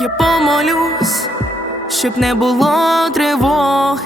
Я помолюсь, щоб не було тривоги,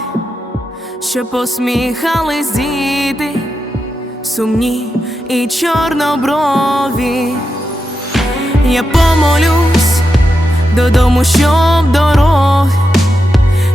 щоб посміхались діти, сумні і чорноброві. Я помолюсь додому, щоб дороги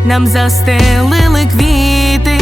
нам застелили квіти,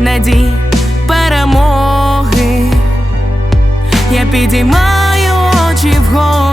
надій перемоги. Я підіймаю очі вгору,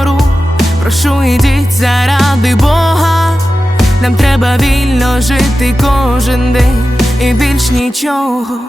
прошу ідіть заради Бога. Нам треба вільно жити кожен день і більш нічого.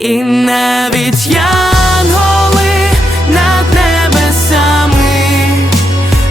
І навіть янголи над небесами,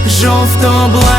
жовто-блакитними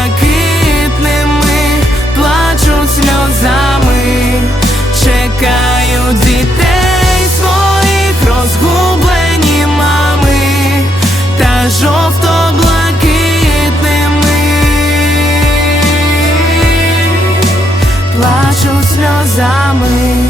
сльозами.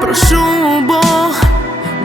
Прошу Бог,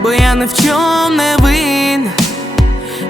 бо я ні в чому не винна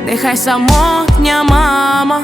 Нехай самотня мама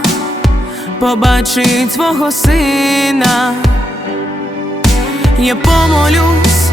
побачить свого сина. Я помолюсь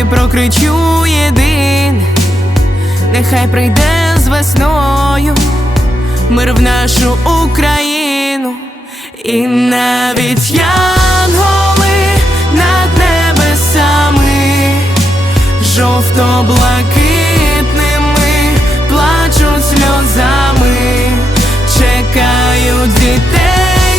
і прокричу єдин, нехай прийде з весною мир в нашу Україну, і навіть янголи над небесами, жовто-блакитними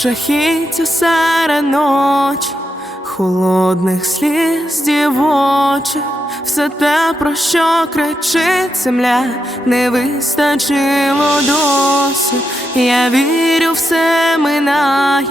жахіття серед ночі, холодних сліз дівочих, все те, про що кричить земля, не вистачило досі. Я вірю, все минає,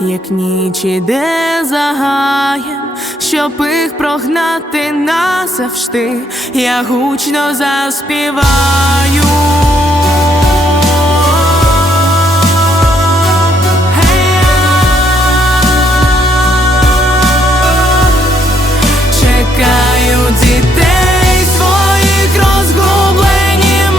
як ніч іде за гаєм, щоб їх прогнати назавжди, я гучно заспіваю.